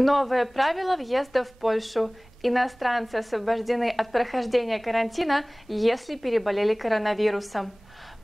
Новые правила въезда в Польшу. Иностранцы освобождены от прохождения карантина, если переболели коронавирусом.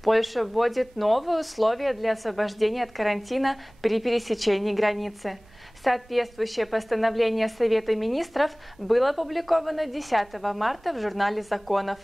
Польша вводит новые условия для освобождения от карантина при пересечении границы. Соответствующее постановление Совета министров было опубликовано 10 марта в журнале законов.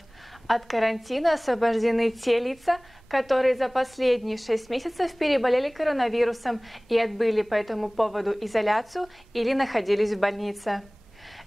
От карантина освобождены те лица, которые за последние шесть месяцев переболели коронавирусом и отбыли по этому поводу изоляцию или находились в больнице.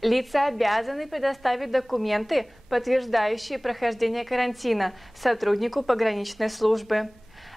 Лица обязаны предоставить документы, подтверждающие прохождение карантина сотруднику пограничной службы.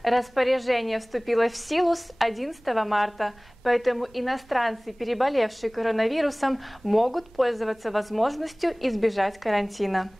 Распоряжение вступило в силу с 11 марта, поэтому иностранцы, переболевшие коронавирусом, могут пользоваться возможностью избежать карантина.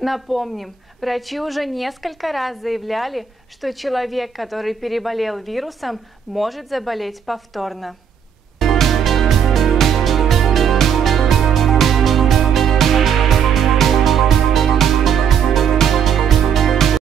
Напомним, врачи уже несколько раз заявляли, что человек, который переболел вирусом, может заболеть повторно.